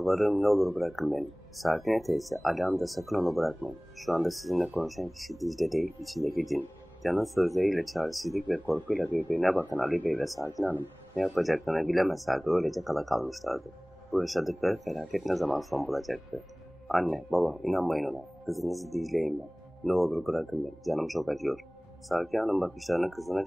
Yalvarırım ne olur bırakın beni. Sakine teyze Alihan da sakın onu bırakmayın. Şu anda sizinle konuşan kişi Dicle değil içindeki cin. Can'ın sözleriyle çaresizlik ve korkuyla birbirine bakan Ali Bey ve Sakin Hanım ne yapacaklarını bilemezlerdi öylece kala kalmışlardı. Bu yaşadıkları felaket ne zaman son bulacaktı? Anne, baba inanmayın ona. Kızınızı Dicle'yim ben. Ne olur bırakın beni. Canım çok acıyor. Sakin Hanım bakışlarını kızına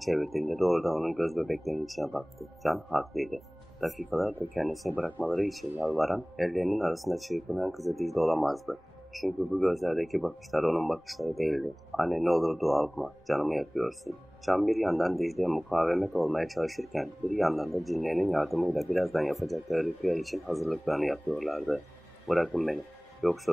çevirdiğinde doğrudan onun göz bebeklerinin içine baktı. Can haklıydı. Dakikalardır kendisini bırakmaları için yalvaran, ellerinin arasında çırpınan kızı Dicle olamazdı. Çünkü bu gözlerdeki bakışlar onun bakışları değildi. Anne ne olur dua okuma, canımı yakıyorsun. Can bir yandan Dicle'ye mukavemet olmaya çalışırken bir yandan da cinlerinin yardımıyla birazdan yapacakları ritüel için hazırlıklarını yapıyorlardı. Bırakın beni, yoksa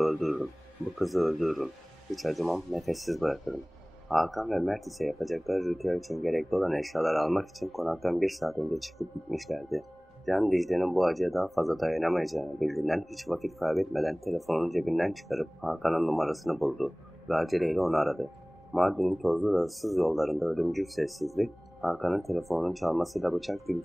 öldürürüm. Bu kızı öldürürüm. Hiç acımam, nefessiz bırakırım. Hakan ve Mert ise yapacakları ritüel için gerekli olan eşyaları almak için konaktan bir saat önce çıkıp gitmişlerdi. Can Dicle'nin bu acıya daha fazla dayanamayacağını bildiğinden hiç vakit kaybetmeden telefonunu cebinden çıkarıp Hakan'ın numarasını buldu ve aceleyle onu aradı. Mardin'in tozlu ve ıssız yollarında ölümcül sessizlik Hakan'ın telefonunun çalmasıyla bıçak gibi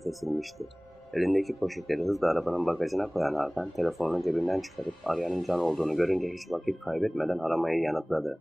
kesilmişti. Elindeki poşetleri hızla arabanın bagajına koyan Hakan telefonunu cebinden çıkarıp arayanın Can olduğunu görünce hiç vakit kaybetmeden aramayı yanıtladı.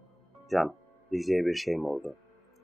Can, Dicle'ye bir şey mi oldu?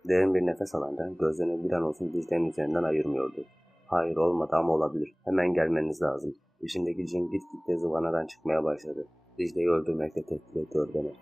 Derin bir nefes alan gözlerini bir an olsun Dicle'nin üzerinden ayırmıyordu. Hayır olmadı ama olabilir. Hemen gelmeniz lazım. İçindeki cin gitgide zıvanadan çıkmaya başladı. Dicle'yi öldürmekle tehdit ediyor beni.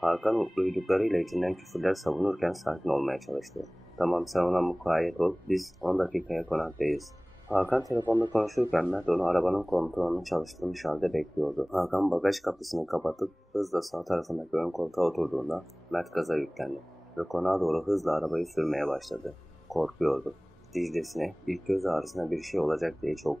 Hakan duyduklarıyla içinden küfürler savunurken sakin olmaya çalıştı. Tamam sen ona mukayyet ol. Biz 10 dakikaya konaktayız. Hakan telefonda konuşurken Mert onu arabanın kontrolünü çalıştırmış halde bekliyordu. Hakan bagaj kapısını kapatıp hızla sağ tarafındaki ön koltuğa oturduğunda Mert gaza yüklendi ve konağa doğru hızla arabayı sürmeye başladı. Korkuyordu. Dicle'sine ilk göz ağrısına bir şey olacak diye çok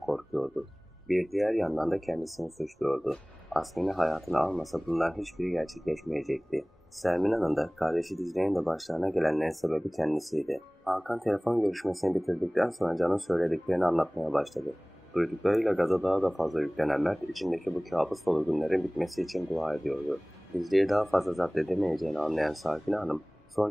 korkuyordu. Bir diğer yandan da kendisini suçluyordu. Asmini hayatını almasa bundan hiçbiri gerçekleşmeyecekti. Sermina'nın da kardeşi Dicle'nin de başlarına gelenlerin sebebi kendisiydi. Hakan telefon görüşmesini bitirdikten sonra Can'ın söylediklerini anlatmaya başladı. Duyduklarıyla gaza daha da fazla yüklenen Mert içindeki bu kabus dolu günlerin bitmesi için dua ediyordu. Dicle'yi daha fazla zapt edemeyeceğini anlayan Sakine Hanım son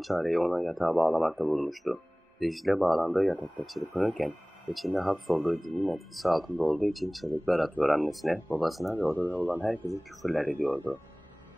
çareyi ona yatağa bağlamakta bulmuştu. Dicle bağlandığı yatakta çırpınırken içinde hapsolduğu cinin etkisi altında olduğu için çığlıklar atıyor annesine, babasına ve odada olan herkese küfürler ediyordu.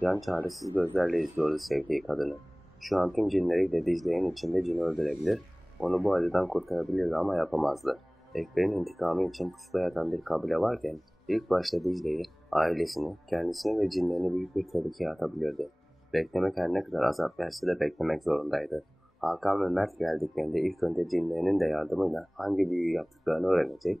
Can çaresiz gözlerle izliyordu sevdiği kadını. Şu an tüm cinleriyle Dicle'nin içinde cini öldürebilir, onu bu acıdan kurtarabilirdi ama yapamazdı. Ekber'in intikamı için pusula yatan bir kabile varken ilk başta Dicle'yi, ailesini, kendisini ve cinlerini büyük bir tehlikeye atabilirdi. Beklemek her ne kadar azap verse de beklemek zorundaydı. Hakan ve Mert geldiklerinde ilk önce cinlerinin de yardımıyla hangi büyüyü yaptıklarını öğrenecek,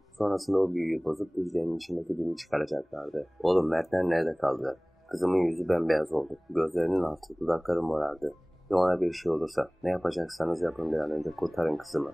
sonrasında o büyüyü bozup Dicle'nin içindeki cini çıkaracaklardı. Oğlum Mertler nerede kaldılar? Kızımın yüzü bembeyaz oldu. Gözlerinin altı, dudakları morardı. Ya ona bir şey olursa, ne yapacaksanız yapın bir an önce kurtarın kızımı.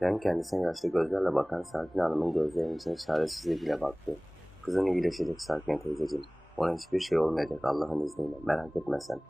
Ben kendisine yaşlı gözlerle bakan Sakin Hanım'ın gözlerinin içine çaresizlikle baktı. Kızın iyileşecek Sakin teyzeciğim. Ona hiçbir şey olmayacak Allah'ın izniyle. Merak etme sen.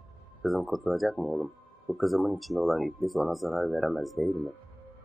Kızım kurtulacak mı oğlum? Bu kızımın içinde olan iblis ona zarar veremez değil mi?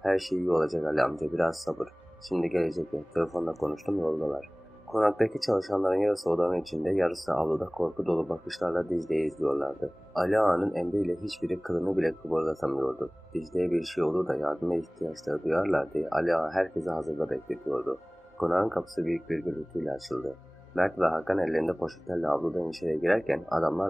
Her şey iyi olacak Ali amca biraz sabır. Şimdi gelecekler. Telefonda konuştum yoldalar. Konaktaki çalışanların yarısı odanın içinde, yarısı avluda korku dolu bakışlarla Dicle'yi izliyorlardı. Ali Ağa'nın emriyle hiçbiri kılını bile kıpırdatamıyordu. Dicle'ye bir şey olur da yardıma ihtiyaçları duyarlar diye Ali Ağa herkese hazırda bekletiyordu. Konağın kapısı büyük bir gürültüyle açıldı. Mert ve Hakan ellerinde poşetlerle avludan içeri girerken adamlar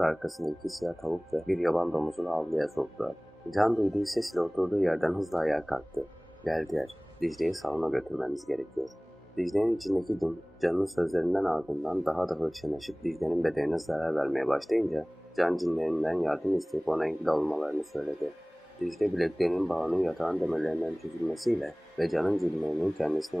arkasında iki siyah tavuk ve bir yaban domuzunu avluya soktular. Can duyduğu sesle oturduğu yerden hızla ayağa kalktı. Geldiler. Dicle'yi salona götürmemiz gerekiyor. Dicle'nin içindeki din, Can'ın sözlerinden ardından daha da hırçınlaşıp Dicle'nin bedenine zarar vermeye başlayınca Can cinlerinden yardım isteyip ona engel olmalarını söyledi. Dicle bileklerinin bağının yatağın demirlerinden çözülmesiyle ve Can'ın cinlerinin kendisine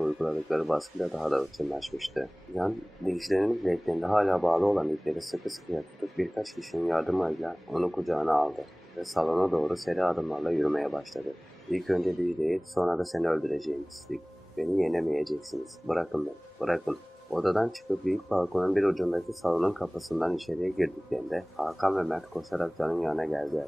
uyguladıkları baskıyla daha da hırçınlaşmıştı. Can, Dicle'nin bileklerinde hala bağlı olan ipleri sıkı sıkıya tutup birkaç kişinin yardımıyla onu kucağına aldı ve salona doğru seri adımlarla yürümeye başladı. İlk önce Dicle'yi sonra da seni öldüreceğim istedik. Beni yenemeyeceksiniz. Bırakın beni. Bırakın. Odadan çıkıp büyük balkonun bir ucundaki salonun kapısından içeriye girdiklerinde Hakan ve Mert koşarak Can'ın yanına geldiler.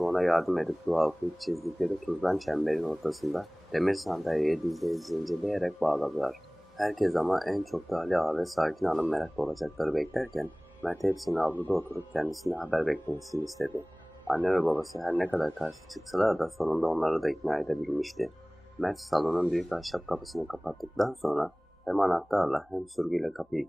Ve ona yardım edip dua okuyup çizdikleri tuzdan çemberin ortasında demir sandalyeye dizleri zincirleyerek bağladılar. Herkes ama en çok da Ali Ağa ve Sakin Hanım merakla olacakları beklerken Mert hepsinin avluda oturup kendisine haber beklemesini istedi. Anne ve babası her ne kadar karşı çıksalar da sonunda onları da ikna edebilmişti. Mert salonun büyük ahşap kapısını kapattıktan sonra hem anahtarla hem sürgüyle kapıyı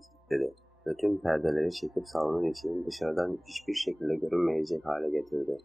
kilitledi. ve tüm perdeleri çekip salonun içinin dışarıdan hiçbir şekilde görünmeyecek hale getirdi.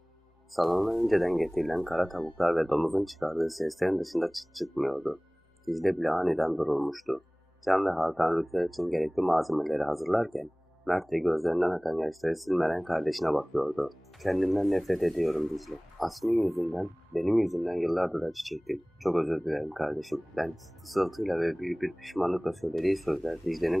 Salona önceden getirilen kara tavuklar ve domuzun çıkardığı seslerin dışında çıt çıkmıyordu. Dicle bile aniden durulmuştu. Can ve Hakan ritüel için gerekli malzemeleri hazırlarken Mert de gözlerinden akan yaşları silmeden kardeşine bakıyordu. Kendimden nefret ediyorum Dicle. Asmin yüzünden, benim yüzümden yıllardır acı çektim. Çok özür dilerim kardeşim. Ben fısıltıyla ve büyük bir pişmanlıkla söylediği sözler Dicle'nin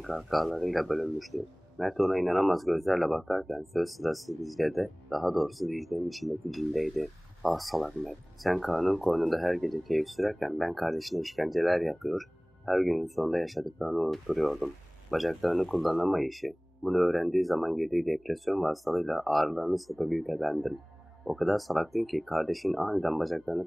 kahkahalarıyla bölünmüştü. Mert ona inanamaz gözlerle bakarken söz sırası Dicle'de, daha doğrusu Dicle'nin içindeki cindeydi. Ah salak Mert, sen karnın koynunda her gece keyif sürerken ben kardeşine işkenceler yapıyor, her günün sonunda yaşadıklarını unutturuyordum. Bacaklarını kullanamayışı, bunu öğrendiği zaman girdiği depresyon hastalığıyla ağrılarının sebebi de bendim. O kadar salaktın ki kardeşin aniden bacaklarını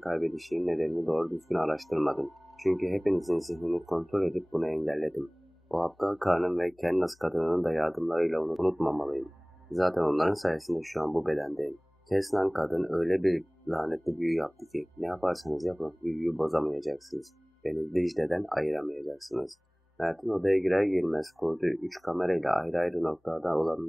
kaybedişinin nedenini doğru düzgün araştırmadım. Çünkü hepinizin zihnini kontrol edip bunu engelledim. O aptal karnım ve Kennas kadınının da yardımlarıyla onu unutmamalıyım. Zaten onların sayesinde şu an bu bedendeyim. Kesnan kadın öyle bir lanetli büyü yaptı ki ne yaparsanız yapın büyüyü bozamayacaksınız. Beni Dicle'den ayıramayacaksınız. Mert'in odaya girer girmez kurduğu üç kamerayla ayrı ayrı noktalarda olan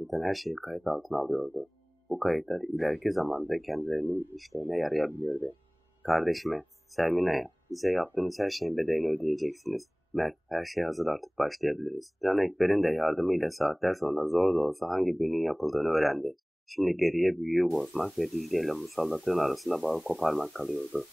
biten her şeyi kayıt altına alıyordu. Bu kayıtlar ileriki zamanda kendilerinin işlerine yarayabilirdi. Kardeşime, Sermina'ya, bize yaptığınız her şeyin bedelini ödeyeceksiniz. Mert, her şey hazır artık başlayabiliriz. Can Ekber'in de yardımıyla saatler sonra zor da olsa hangi büyünün yapıldığını öğrendi. Şimdi geriye büyüyü bozmak ve Dicle ile musallatığın arasında bağı koparmak kalıyordu.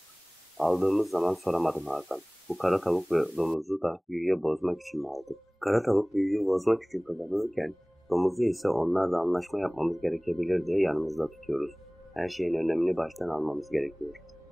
Aldığımız zaman soramadım Hakan. Bu kara tavuk ve domuzu da büyüye bozmak için mi aldık? Kara tavuk büyüyü bozmak için kullanılırken domuzu ise onlarla anlaşma yapmamız gerekebilir diye yanımızda tutuyoruz. Her şeyin önemini baştan almamız gerekiyor.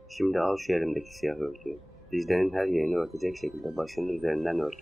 Şimdi al şu elimdeki siyah örtüyü. Dicle'nin her yerini örtecek şekilde başının üzerinden ört.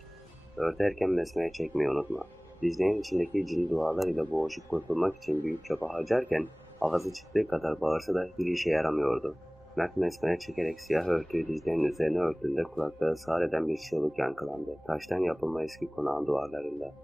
Örterken mesmeye çekmeyi unutma. Dicle'nin içindeki cin dualar ile boğuşup kurtulmak için büyük çaba harcarken havası çıktığı kadar bağırsa da bir işe yaramıyordu. Mert mesmeye çekerek siyah örtüyü dizlerinin üzerine örttüğünde kulakları sağır eden bir çığlık yankılandı. Taştan yapılma eski konağın duvarlarında.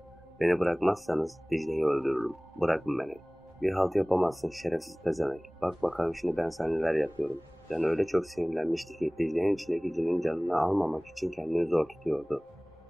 Beni bırakmazsanız Dicle'yi öldürürüm. Bırakın beni. Bir halt yapamazsın şerefsiz pezemek. Bak bakalım şimdi ben sana neler yapıyorum. Can öyle çok sinirlenmişti ki Dicle'nin içindeki cinin canını almamak için kendini zor tutuyordu.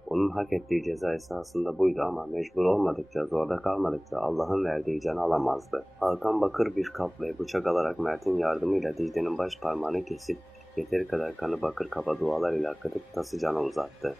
Onun hak ettiği ceza esasında buydu ama mecbur olmadıkça, zorda kalmadıkça Allah'ın verdiği canı alamazdı. Hakan Bakır bir kap ve bıçak alarak Mert'in yardımıyla Dicle'nin baş parmağını kesip yeteri kadar kanı bakır kaba dualar ile akıtıp tası cana uzattı.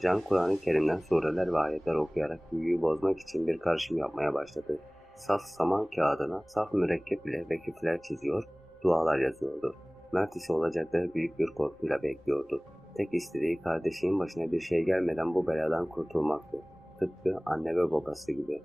Can Kur'an-ı Kerim'den sureler ve ayetler okuyarak büyüyü bozmak için bir karışım yapmaya başladı. Saf saman kağıdına saf mürekkep ile vekifler çiziyor, dualar yazıyordu. Mert ise olacakları büyük bir korkuyla bekliyordu. Tek istediği kardeşinin başına bir şey gelmeden bu beladan kurtulmaktı. Tıpkı anne ve babası gibi.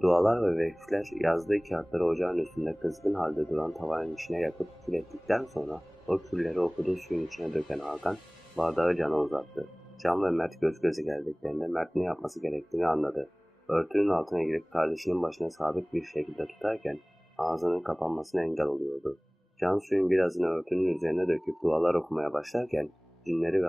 Dualar ve vekifler yazdığı kağıtları ocağın üstünde kızgın halde duran tavanın içine yakıp kül ettikten sonra o külleri okuduğu suyun içine döken Hakan bardağı cana uzattı. Can ve Mert göz göze geldiklerinde Mert ne yapması gerektiğini anladı. Örtünün altına girip kardeşinin başına sabit bir şekilde tutarken ağzının kapanmasına engel oluyordu. Can suyun birazını örtünün üzerine döküp dualar okumaya başlarken cinleri ve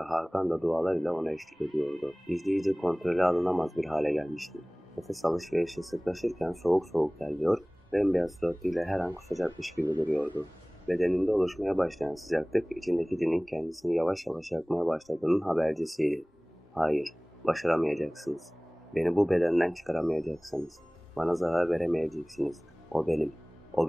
Hakan da dualar ile ona eşlik ediyordu. İzleyici kontrolü alınamaz bir hale gelmişti. Nefes alışverişi sıklaşırken soğuk soğuk terliyor, bembeyaz suratıyla her an kusacakmış gibi duruyordu. Bedeninde oluşmaya başlayan sıcaklık içindeki cinin kendisini yavaş yavaş yakmaya başladığının habercisiydi. Hayır, başaramayacaksınız. Beni bu bedenden çıkaramayacaksınız. Bana zarar veremeyeceksiniz. O benim, o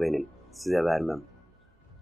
benim. Size vermem.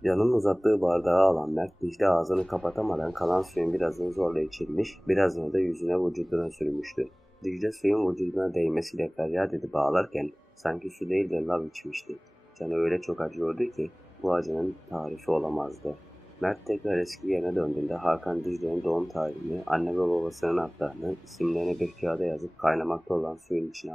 Canın uzattığı bardağı alan Mert Dicle ağzını kapatamadan kalan suyun birazını zorla içilmiş, birazını da yüzüne vücuduna sürmüştü. Dicle suyun vücuduna değmesiyle feryat edip ağlarken sanki su değil de lav içmişti. Canı öyle çok acıyordu ki bu acının tarifi olamazdı. Mert tekrar eski yerine döndüğünde Hakan Dicle'nin doğum tarihini, anne ve babasının adlarını, isimlerini bir kağıda yazıp kaynamakta olan suyun içine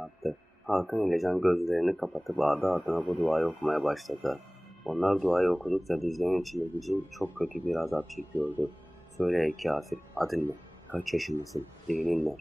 attı. Hakan ile Can gözlerini kapatıp adı adına bu duayı okumaya başladı. Onlar duayı okudukça Dicle'nin içindeki cin çok kötü bir azap çekiyordu. Söyle ey kafir, adın ne? Kaç yaşındasın? Dinin ne?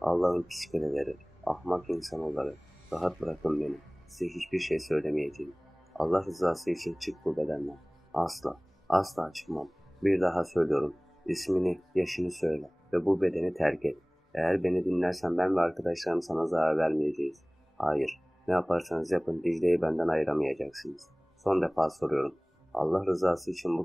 Allah'ın psikololeri, ahmak insanoları, rahat bırakın beni. Size hiçbir şey söylemeyeceğim. Allah rızası için çık bu bedenden. Asla, asla çıkmam. Bir daha söylüyorum. İsmini, yaşını söyle ve bu bedeni terk et. Eğer beni dinlersen ben ve arkadaşlarım sana zarar vermeyeceğiz. Hayır, ne yaparsanız yapın Dicle'yi benden ayıramayacaksınız. Son defa soruyorum. Allah rızası için bu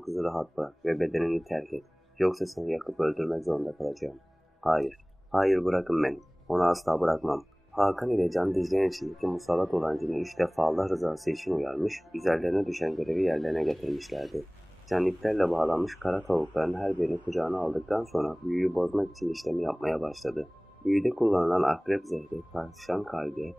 kızı rahat bırak ve bedenini terk et. Yoksa seni yakıp öldürmek zorunda kalacağım. Hayır, hayır bırakın beni. Onu asla bırakmam. Hakan ile Can Dicle'nin içindeki musallat olan cini üç defa Allah rızası için uyarmış, üzerlerine düşen görevi yerlerine getirmişlerdi. Can iplerle bağlanmış kara tavukların her birini kucağına aldıktan sonra büyüyü bozmak için işlemi yapmaya başladı. Büyüde kullanılan akrep zehri, tavşan kalbi,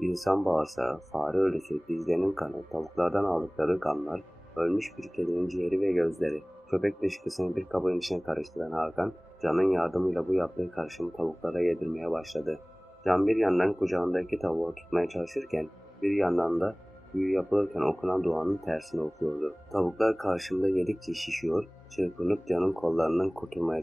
insan bağırsağı, fare ölüsü, dizlerinin kanı, tavuklardan aldıkları kanlar, ölmüş bir kedinin ciğeri ve gözleri, köpek dışkısını bir kabın içine karıştıran Hakan, Can'ın yardımıyla bu yaptığı karışımı tavuklara yedirmeye başladı. Can bir yandan kucağındaki tavuğu tutmaya çalışırken, bir yandan da büyü yapılırken okunan duanın tersini okuyordu. Tavuklar karşımda yedikçe şişiyor, çırpınıp Can'ın kollarından kurtulmaya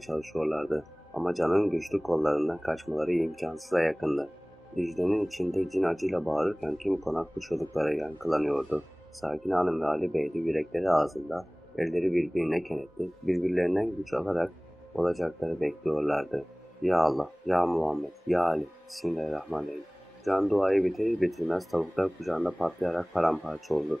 çalışıyorlardı. Ama Can'ın güçlü kollarından kaçmaları imkansıza yakındı. Dicle'nin içinde cin acıyla bağırırken tüm konak bu çığlıklara yankılanıyordu. Sakin Hanım ve Ali Bey de yürekleri ağzında, elleri birbirine kenetli, birbirlerinden güç alarak olacakları bekliyorlardı. Ya Allah, Ya Muhammed, Ya Ali, Bismillahirrahmanirrahim. Can duayı bitirir bitirmez tavuklar kucağında patlayarak paramparça oldu.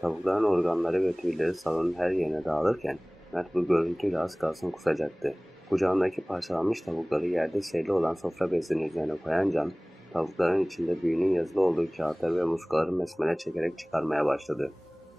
Tavukların organları ve tüyleri salonun her yerine dağılırken Mert bu görüntüyle az kalsın kusacaktı. Kucağındaki parçalanmış tavukları yerde serili olan sofra bezinin üzerine koyan Can, tavukların içinde büyünün yazılı olduğu kağıtları ve muskaları mesmele çekerek çıkarmaya başladı.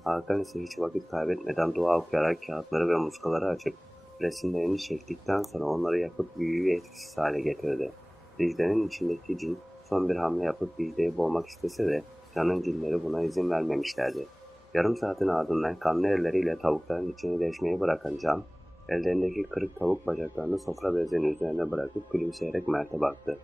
Hakan ise hiç vakit kaybetmeden dua okuyarak kağıtları ve muskaları açıp resimlerini çektikten sonra onları yakıp büyüyü etkisiz hale getirdi. Dicle'nin içindeki cin son bir hamle yapıp Dicle'yi boğmak istese de Can'ın cinleri buna izin vermemişlerdi. Yarım saatin ardından kanlı elleriyle tavukların içini deşmeyi bırakan Can, ellerindeki kırık tavuk bacaklarını sofra bezinin üzerine bırakıp gülümseyerek Mert'e baktı.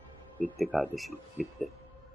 Bitti kardeşim, bitti.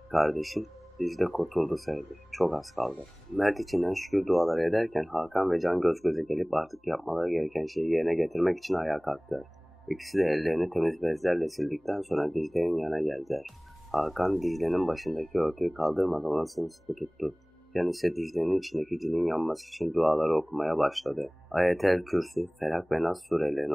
Kardeşim, Dicle kurtuldu sayılır. Çok az kaldı. Mert içinden şükür duaları ederken Hakan ve Can göz göze gelip artık yapmaları gereken şeyi yerine getirmek için ayağa kalktılar. İkisi de ellerini temiz bezlerle sildikten sonra Dicle'nin yanına geldiler. Hakan Dicle'nin başındaki örtüyü kaldırmadan ona sımsıkı tuttu. Can ise Dicle'nin içindeki cinin yanması için duaları okumaya başladı. Ayetel Kürsü, Felak ve Nas surelerini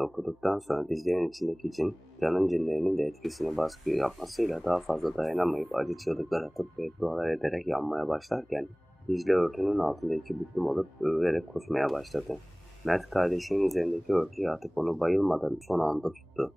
okuduktan sonra Dicle'nin içindeki cin, Can'ın cinlerinin de etkisini baskı yapmasıyla daha fazla dayanamayıp acı çığlıklar atıp ve dualar ederek yanmaya başlarken Dicle örtünün altında iki büklüm olup övülerek kusmaya başladı. Mert kardeşinin üzerindeki örtüyü atıp onu bayılmadan son anda tuttu.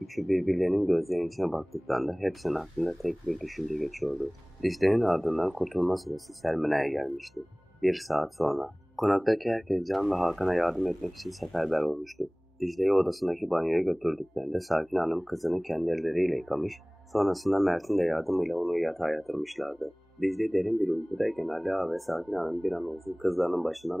Üçü birbirlerinin gözlerinin içine baktıklarında hepsinin aklında tek bir düşünce geçiyordu. Dicle'nin ardından kurtulma sırası Sermena'ya gelmişti. Bir saat sonra. Konaktaki herkes Can ve Hakan'a yardım etmek için seferber olmuştu. Dicle'yi odasındaki banyoya götürdüklerinde Sakin Hanım kızını kendi elleriyle yıkamış, sonrasında Mert'in de yardımıyla onu yatağa yatırmışlardı. Dicle derin bir uykudayken Ali Ağa ve Sakin Hanım bir an olsun kızlarının başından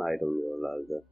ayrılmıyorlardı.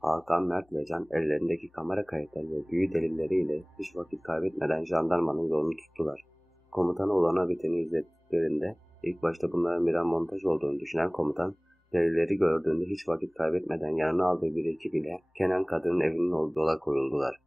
Hakan, Mert ve Can ellerindeki kamera kayıtları ve büyü delilleriyle hiç vakit kaybetmeden jandarmanın yolunu tuttular. Komutanı olana biteni izlediklerinde ilk başta bunların birer montaj olduğunu düşünen komutan delilleri gördüğünde hiç vakit kaybetmeden yanına aldığı bir ekip ile Kenan kadının evinin olduğu yola koyuldular.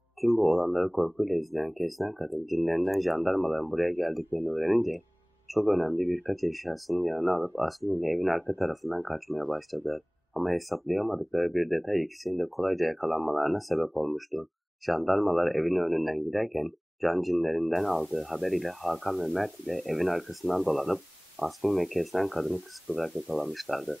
Tüm bu olanları korkuyla izleyen Kesnen kadın cinlerinden jandarmaların buraya geldiklerini öğrenince çok önemli birkaç eşyasının yanına alıp Aslı'nın evin arka tarafından kaçmaya başladı. Ama hesaplayamadıkları bir detay ikisinin de kolayca yakalanmalarına sebep olmuştu. Jandarmalar evin önünden giderken can cinlerinden aldığı haber ile Hakan ve Mert ile evin arkasından dolanıp Asmin ve Kesnen kadını kıskıvrak yakalamışlardı.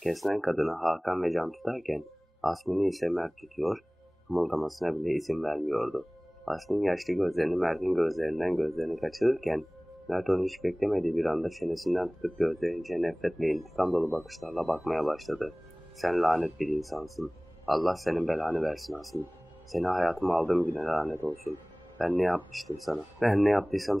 Kesnen kadını Hakan ve Can tutarken Asmin'i ise Mert tutuyor, kımıldamasına bile izin vermiyordu. Asmin yaşlı gözlerini Mert'in gözlerinden gözlerini kaçırırken Mert onu hiç beklemediği bir anda çenesinden tutup gözlerince nefretle intikam dolu bakışlarla bakmaya başladı. Sen lanet bir insansın. Allah senin belanı versin Asmin. Seni hayatıma aldığım güne lanet olsun. Ben ne yapmıştım sana? Ben ne yaptıysam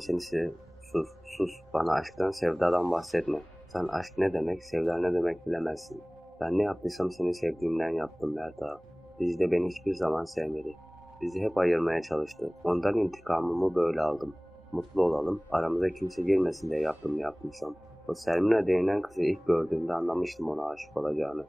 seni. Sus, sus. Bana aşktan, sevdadan bahsetme. Sen aşk ne demek, sevda ne demek bilemezsin. Ben ne yaptıysam seni sevdiğimden yaptım ağa. Dicle beni hiçbir zaman sevmedi. Bizi hep ayırmaya çalıştı. Ondan intikamımı böyle aldım. Mutlu olalım, aramıza kimse girmesin diye yaptım ne yaptıysam. O Sermina denilen kızı ilk gördüğümde anlamıştım ona aşık olacağını.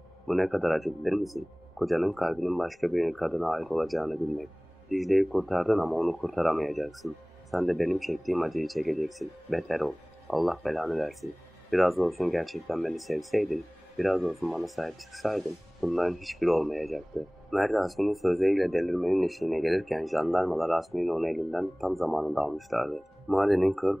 Bu ne kadar acı bilir misin? Kocanın kalbinin başka bir kadına ait olacağını bilmek. Dicle'yi kurtardın ama onu kurtaramayacaksın. Sen de benim çektiğim acıyı çekeceksin. Beter ol. Allah belanı versin. Biraz olsun gerçekten beni sevseydin, biraz olsun bana sahip çıksaydın, bunların hiçbiri olmayacaktı. Mert Asmin'in sözleriyle delirmenin eşiğine gelirken jandarmalar Asmin'in onu elinden tam zamanında almışlardı. Mahallenin kör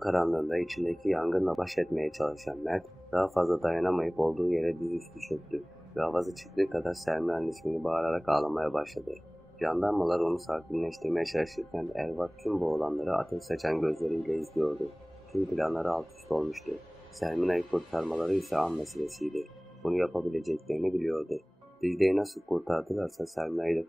karanlığında içindeki yangınla baş etmeye çalışan Mert, daha fazla dayanamayıp olduğu yere dizüstü çöktü ve avazı çıktığı kadar Selma'nın ismini bağırarak ağlamaya başladı. Jandarmalar onu sakinleştirmeye çalışırken Ervat tüm bu olanları ateş saçan gözleriyle izliyordu. tüm planları alt üst olmuştu. Sermina'yı kurtarmaları ise an meselesiydi. Bunu yapabileceklerini biliyordu. Dicle'yi nasıl kurtardılarsa Sermina'yı da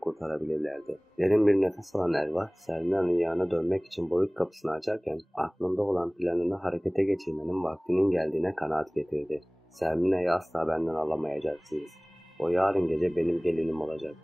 kurtarabilirlerdi. Derin bir nefes alan Erva, Sermina'nın yanına dönmek için boyut kapısını açarken aklında olan planını harekete geçirmenin vaktinin geldiğine kanaat getirdi. Sermina'yı asla benden alamayacaksınız. O yarın gece benim gelinim olacak.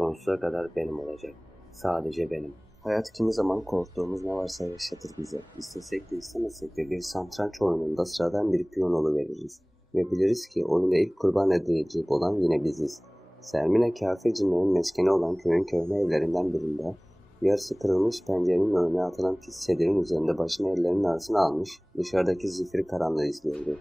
Sonsuza kadar benim olacak. Sadece benim. Hayat kimi zaman korktuğumuz ne varsa yaşatır bize. İstesek de istemesek de bir santranç oyununda sıradan bir piyon veririz. Ve biliriz ki oyunda ilk kurban edilecek olan yine biziz. Sermine kafir cinlerin meskeni olan köyün köhne evlerinden birinde yarısı kırılmış pencerenin önüne atılan pis sedirin üzerinde başını ellerinin arasına almış dışarıdaki zifiri karanlığı izliyordu.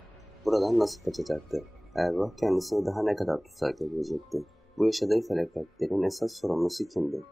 Buradan nasıl kaçacaktı? Ervah kendisini daha ne kadar tutsak edecekti? Bu yaşadığı felaketlerin esas sorumlusu kimdi?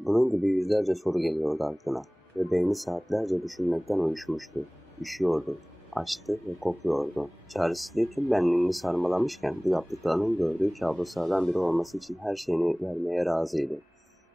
Bunun gibi yüzlerce soru geliyordu aklına ve beyni saatlerce düşünmekten uyuşmuştu. Üşüyordu, açtı ve kokuyordu. Çaresizliği tüm benliğini sarmalamışken bu yaptıklarının gördüğü kabuslardan biri olması için her şeyini vermeye razıydı.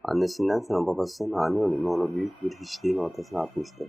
Annesinden sonra babasının ani ölümü onu büyük bir hiçliğin ortasına atmıştı.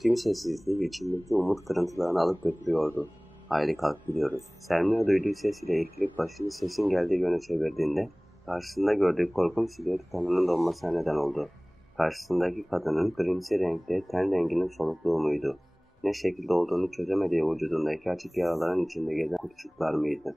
Kimsesizliği içindeki umut kırıntılarını alıp götürüyordu. Haydi kalk gidiyoruz. Selmina duyduğu ses ile irkilip başını sesin geldiği yöne çevirdiğinde karşısında gördüğü korkunç silüet kanının donmasına neden oldu. Karşısındaki kadının grimsi renkte ten renginin solukluğu muydu? Ne şekilde olduğunu çözemediği vücudundaki açık yaraların içinde gezen kurtçuklar mıydı?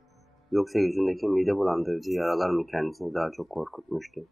Yoksa yüzündeki mide bulandırıcı yaralar mı kendisini daha çok korkutmuştu?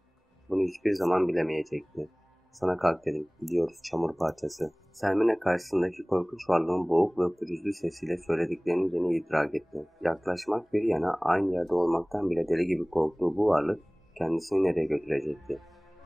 Bunu hiçbir zaman bilemeyecekti. Sana kalk dedim. Gidiyoruz çamur parçası. Selmine karşısındaki korkunç varlığın boğuk ve pürüzlü sesiyle söylediklerini yeni idrak etti. Yaklaşmak bir yana aynı yerde olmaktan bile deli gibi korktuğu bu varlık kendisini nereye götürecekti?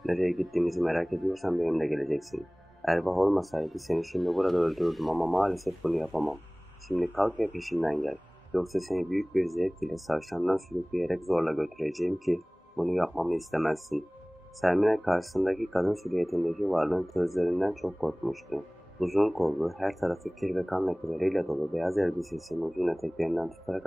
Nereye gittiğimizi merak ediyorsan benimle geleceksin. Erbah olmasaydı seni şimdi burada öldürürdüm ama maalesef bunu yapamam. Şimdi kalk ve peşimden gel. Yoksa seni büyük bir zevk ile savşandan sürükleyerek zorla götüreceğim ki bunu yapmamı istemezsin. Selmine karşısındaki kadın silüetindeki varlığın gözlerinden çok korkmuştu. Uzun kollu, her tarafı kir ve kan lekeleriyle dolu beyaz elbisesinin uzun eteklerinden tutarak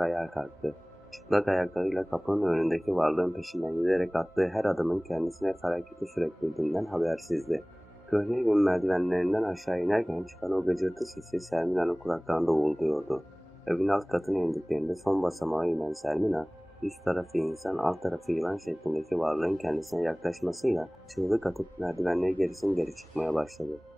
ayağa kalktı. Çıplak ayaklarıyla kapının önündeki varlığın peşinden giderek attığı her adımın kendisine hareketi sürekliliğinden habersizdi. Köhne evin merdivenlerinden aşağı inerken çıkan o gıcırtı sesi Selmina'nın kulaklarında uğulduyordu. Evin alt katına indiklerinde son basamağa inen Selmina, üst tarafı insan, alt tarafı yılan şeklindeki varlığın kendisine yaklaşmasıyla çığlık atıp merdivenleri gerisin geri çıkmaya başladı.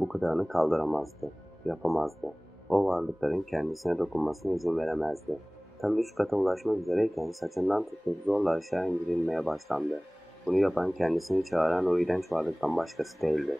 Bu kadarını kaldıramazdı, yapamazdı. O varlıkların kendisine dokunmasına izin veremezdi. Tam üst kata ulaşmak üzereyken saçından tutup zorla aşağı indirilmeye başlandı. Bunu yapan kendisini çağıran o iğrenç varlıktan başkası değildi.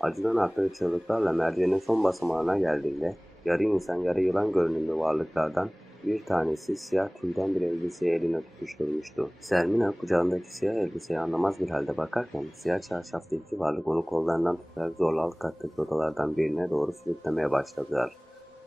Acıdan attığı çığlıklarla merdivenin son basamağına geldiğinde yarı insan yarı yılan görünümlü varlıklardan bir tanesi siyah tülden bir elbiseyi eline tutuşturmuştu. Selmina kucağındaki siyah elbiseyi anlamaz bir halde bakarken siyah çarşaflı iki varlık onu kollarından tutarak zorla alt kattaki odalardan birine doğru sürüklemeye başladılar.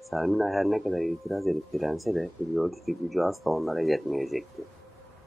Selmina her ne kadar itiraz edip dirense de biliyordu ki gücü asla onlara yetmeyecekti.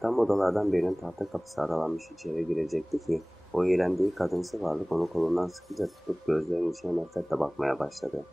Tam odalardan birinin tahta kapısı aralanmış içeri girecekti ki o iğrendiği kadınsı varlık onu kolundan sıkıca tutup gözlerinin içine nefretle bakmaya başladı.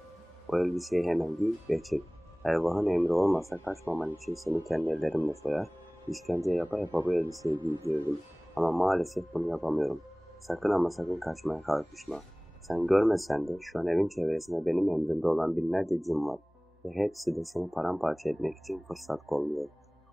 O elbiseyi hemen giy ve çık. Ervah'ın emri olmasa kaçmaman için seni kendi ellerimle soyar, işkence yapa yapa bu elbiseyi giydirirdim. Ama maalesef bunu yapamıyorum. Sakın ama sakın kaçmaya kalkışma. Sen görmesen de şu an evin çevresinde benim emrimde olan binlerce cin var ve hepsi de seni paramparça etmek için fırsat kolluyor.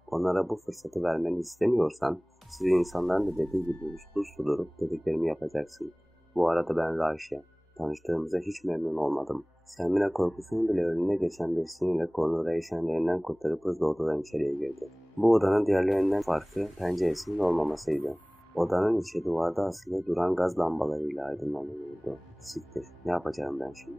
Onlara bu fırsatı vermeni istemiyorsan sizi insanların da dediği gibi uslu uslu durup dediklerimi yapacaksın. Bu arada ben Raşya. Tanıştığımıza hiç memnun olmadım. Selmina korkusunun bile önüne geçen bir sinirle Cornur'a işenlerinden kurtarıp hızla odadan içeriye girdi. Bu odanın diğerlerinden farkı penceresinin olmamasıydı. Odanın içi duvarda asılı duran gaz lambalarıyla aydınlanıyordu. Siktir, ne yapacağım ben şimdi?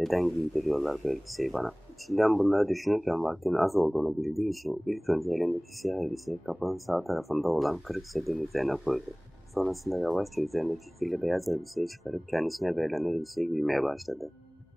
Neden giydiriyorlar bu elbiseyi bana? İçinden bunları düşünürken vaktin az olduğunu bildiği için ilk önce elindeki siyah elbiseyi kapının sağ tarafında olan kırık sedin üzerine koydu. Sonrasında yavaşça üzerindeki kirli beyaz elbiseyi çıkarıp kendisine verilen elbiseyi giymeye başladı.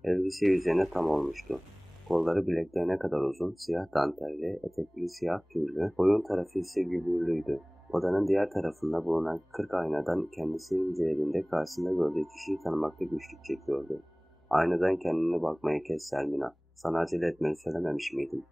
Elbise üzerine tam olmuştu. Kolları bileklerine kadar uzun, siyah dantelli, etekli siyah tüylü, boyun tarafı ise gübürlüydü. Odanın diğer tarafında bulunan kırk aynadan kendisi incelediğinde karşısında gördüğü kişiyi tanımakta güçlük çekiyordu. Aynadan kendine bakmayı kes Selmina. Sana acele etmeni söylememiş miydim?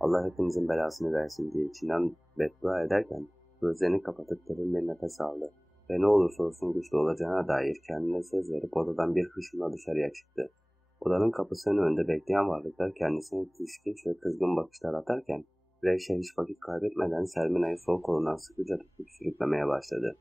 Allah hepinizin belasını versin diye içinden beddua ederken gözlerini kapatıp derin bir nefes aldı ve ne olursa olsun güçlü olacağına dair kendine söz verip odadan bir hışımla dışarıya çıktı. Odanın kapısının önünde bekleyen varlıklar kendisine tiskinç ve kızgın bakışlar atarken Reyşe hiç vakit kaybetmeden Sermina'yı sol kolundan sıkıca tutup sürüklemeye başladı.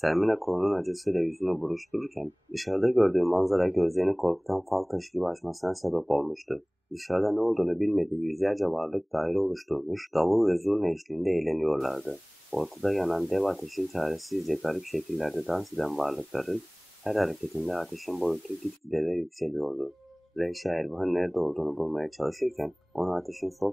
Sermina kolunun acısıyla yüzünü buruştururken dışarıda gördüğü manzara gözlerini korkutan fal taşı gibi açmasına sebep olmuştu. Dışarıda ne olduğunu bilmediği yüzlerce varlık daire oluşturmuş, davul ve zurna eşliğinde eğleniyorlardı. Ortada yanan dev ateşin çaresizce garip şekillerde dans eden varlıkların her hareketinde ateşin boyutu gitgide de yükseliyordu. Reyşa Elvah'ın nerede olduğunu bulmaya çalışırken onu ateşin sol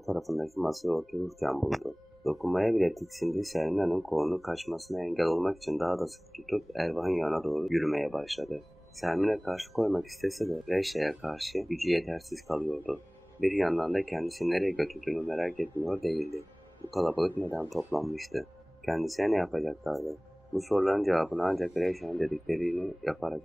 tarafındaki masaya otururken buldu. Dokunmaya bile tiksindiği Serena'nın kolunu kaçmasına engel olmak için daha da sık tutup Elvah'ın yanına doğru yürümeye başladı. Selmin'e karşı koymak istese de Reyşa'ya karşı gücü yetersiz kalıyordu. Bir yandan da kendisi nereye götürdüğünü merak etmiyor değildi. Bu kalabalık neden toplanmıştı? Kendisine ne yapacaklardı? Bu soruların cevabını ancak Reyşa'nın dediklerini yaparak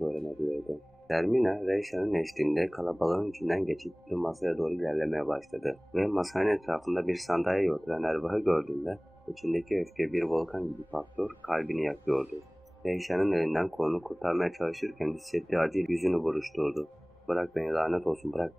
öğrenebilirdi. Termina, Reyşa'nın eşliğinde kalabalığın içinden geçip bir masaya doğru ilerlemeye başladı ve masanın etrafında bir sandalyeye oturan Ervah'ı gördüğünde içindeki öfke bir volkan gibi patlıyor, kalbini yakıyordu. Reyşa'nın elinden kolunu kurtarmaya çalışırken hissettiği acı yüzünü buruşturdu. Bırak beni lanet olsun bırak.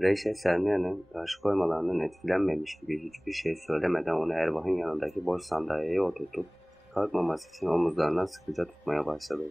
Reyşe Selmiye'nin karşı koymalarından etkilenmemiş gibi hiçbir şey söylemeden onu Ervah'ın yanındaki boş sandalyeye oturtup kalkmaması için omuzlarından sıkıca tutmaya başladı.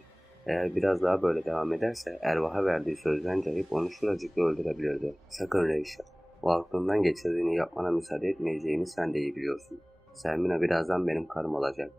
Eğer biraz daha böyle devam ederse Ervah'a verdiği sözden cayıp onu şuracıkla öldürebilirdi. Sakın Reyşa. O aklından geçirdiğini yapmana müsaade etmeyeceğimi sen de iyi biliyorsun. Selmina birazdan benim karım olacak.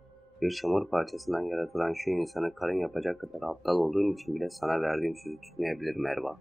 Bir çamur parçasından yaratılan şu insanı karın yapacak kadar aptal olduğun için bile sana verdiğim sözü tutmayabilirim Erva.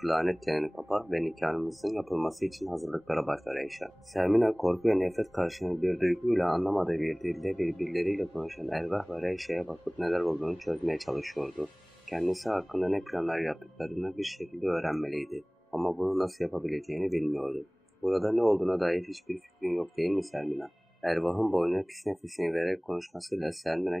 Şu lanet çeneni kapa ve nikahımızın yapılması için hazırlıklara başlar Eyşa. Sermina korku ve nefret karşılığı bir duyguyla anlamadığı bir dilde birbirleriyle konuşan Ervah ve Reyşa'ya bakıp neler olduğunu çözmeye çalışıyordu. Kendisi hakkında ne planlar yaptıklarını bir şekilde öğrenmeliydi. Ama bunu nasıl yapabileceğini bilmiyordu. Burada ne olduğuna dair hiçbir fikrin yok değil mi Sermina? Ervah'ın boynuna pis nefesini vererek konuşmasıyla Sermina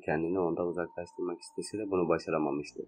kendini ondan uzaklaştırmak istese de bunu başaramamıştı.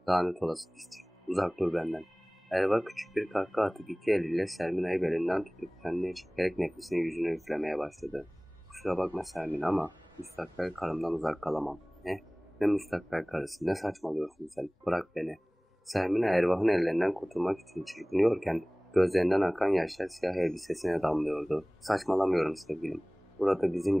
Lanet olası pistir. Uzak dur benden. Erva küçük bir kahkaha atıp iki eliyle Sermina'yı belinden tutup kendine çekerek nefesini yüzüne üflemeye başladı. Kusura bakma Sermin ama müstakbel karımdan uzak kalamam. Ne? Ne müstakbel karısı? Ne saçmalıyorsun sen? Bırak beni. Sermina Ervah'ın ellerinden kurtulmak için çırpınıyorken gözlerinden akan yaşlar siyah elbisesine damlıyordu. Saçmalamıyorum sevgilim. Burada bizim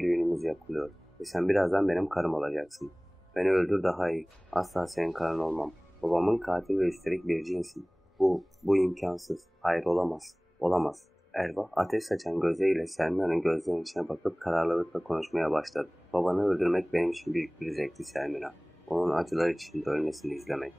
düğünümüz yapılıyor. Ve sen birazdan benim karım olacaksın. Beni öldür daha iyi. Asla senin karın olmam. Babamın katil ve üstelik bir cinsin. Bu, bu imkansız. Hayır olamaz. Olamaz. Erva ateş saçan gözleriyle Selmina'nın gözlerinin içine bakıp kararlılıkla konuşmaya başladı. Babanı öldürmek benim için büyük bir zevkti Selmina. Onun acılar içinde ölmesini izlemek.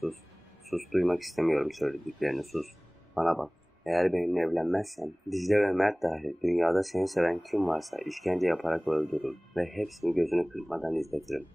Sus. Sus duymak istemiyorum söylediklerini sus. Bana bak. Eğer benimle evlenmezsen Dicle ve Mert dahil dünyada seni seven kim varsa işkence yaparak öldürürüm ve hepsini gözünü kırpmadan izletirim.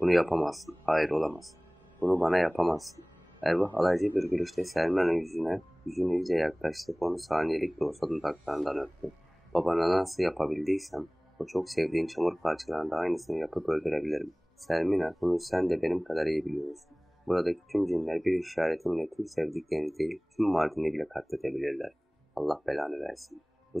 Bunu yapamazsın. Hayır olamaz. Bunu bana yapamazsın. Ervah alaycı bir gülüşle Selman'ın yüzüne, yüzünü iyice yaklaştırıp onu saniyelik de olsa dudaklarından öptü. Babana nasıl yapabildiysem, o çok sevdiğin çamur parçalarında aynısını yapıp öldürebilirim. Selmina, bunu sen de benim kadar iyi biliyorsun. Buradaki tüm cinler bir işaretimle tüm sevdiklerini değil, tüm Mardin'i bile katledebilirler. Allah belanı versin. Bu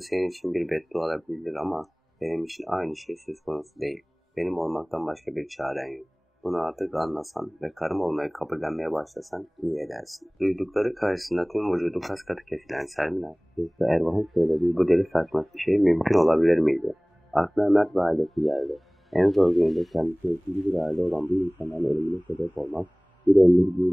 senin için bir beddua olabilir ama benim için aynı şey söz konusu değil. Benim olmaktan başka bir çaren yok. Bunu artık anlasan ve karım olmayı kabullenmeye başlasan iyi edersin. Duydukları karşısında tüm vücudu kas katı kesilen Selmina, yoksa Ervah'ın söylediği bu deli saçma bir şey mümkün olabilir miydi? Aklına Mert ve ailesi geldi. En zor gününde kendisi ikinci bir aile olan bu insanların ölümüne sebep olmak, bir ömür bir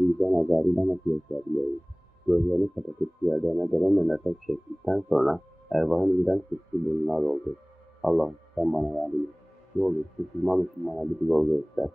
vicdan azabıyla nasıl yaşayabiliyoruz? Gözlerini kapatıp yerlerine derin nefes çektikten sonra Ervah'ın birden sessiz burnuna oldu. Allah sen bana yardım et. Ne olur kurtulmam için bana bir yol göster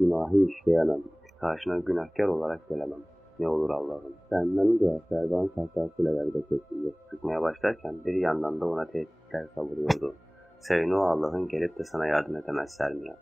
günahı işleyemem. Karşına günahkar olarak gelemem. Ne olur Allah'ım. Senden de Serdan yerde kesildi. Sıkmaya başlarken bir yandan da ona tehditler savuruyordu. Senin o Allah'ın gelip de sana yardım edemez Selmina.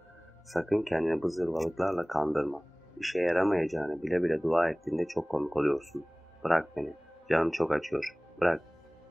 Sakın kendini bu zırvalıklarla kandırma. İşe yaramayacağını bile bile dua ettiğinde çok komik oluyorsun. Bırak beni. Canım çok acıyor. Bırak.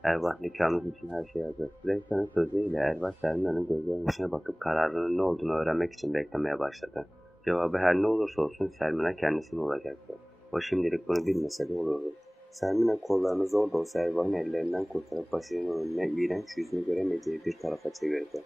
Ervah nikahımız için her şey hazır. Reysa'nın sözüyle Ervah Selmina'nın gözlerinin içine bakıp kararının ne olduğunu öğrenmek için beklemeye başladı. Cevabı her ne olursa olsun Selmina kendisine olacaktı. O şimdilik bunu bilmese de olurdu. Selmina kollarını zor da olsa Ervah'ın ellerinden kurtarıp başının önüne iğrenç yüzünü göremeyeceği bir tarafa çevirdi.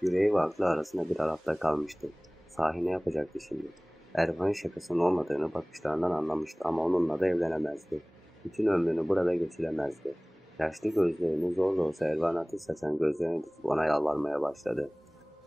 Yüreği ve aklı arasında bir arafta kalmıştı. Sahi ne yapacaktı şimdi? Ervah'ın şakasının olmadığını bakışlarından anlamıştı ama onunla da evlenemezdi. bütün ömrünü burada geçiremezdi. Yaşlı gözlerini zor da olsa Erva'nın ateş saçan gözlerini dikip ona yalvarmaya başladı.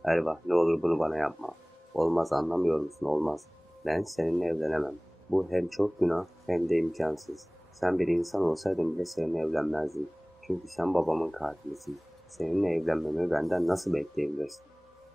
Erva ne olur bunu bana yapma. Olmaz anlamıyor musun olmaz. Ben seninle evlenemem. Bu hem çok günah hem de imkansız. Sen bir insan olsaydın bile seninle evlenmezdin. Çünkü sen babamın katilisin. Seninle evlenmemi benden nasıl bekleyebilirsin?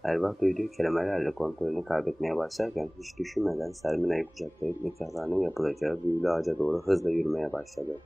Ervah duyduğu kelimelerle kontrolünü kaybetmeye başlarken hiç düşünmeden Sermina'yı kucaklayıp nikahlarının yapılacağı büyülü ağaca doğru hızla yürümeye başladı.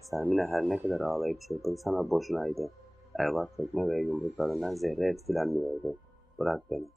Sermina her ne kadar ağlayıp çırpınsana boşunaydı. Ervah tekme ve yumruklarından zerre etkilenmiyordu. Bırak beni.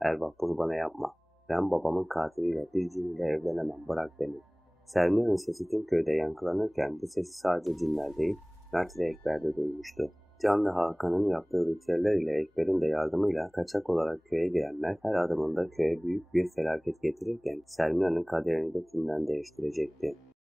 Ervah bunu bana yapma. Ben babamın katiliyle bir ciniyle evlenemem. Bırak beni. Sermina'nın sesi tüm köyde yankılanırken bu sesi sadece cinler değil, Mert ve Ekber de duymuştu. Can ve Hakan'ın yaptığı ritüeller ile Ekber'in de yardımıyla kaçak olarak köye girenler her adımında köye büyük bir felaket getirirken Sermina'nın kaderini de tümden değiştirecekti.